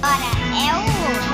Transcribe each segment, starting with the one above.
Ora, é o.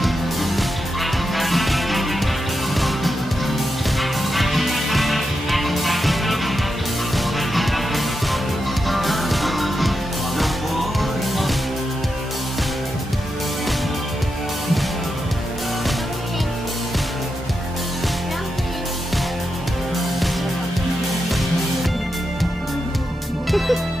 Ha ha ha!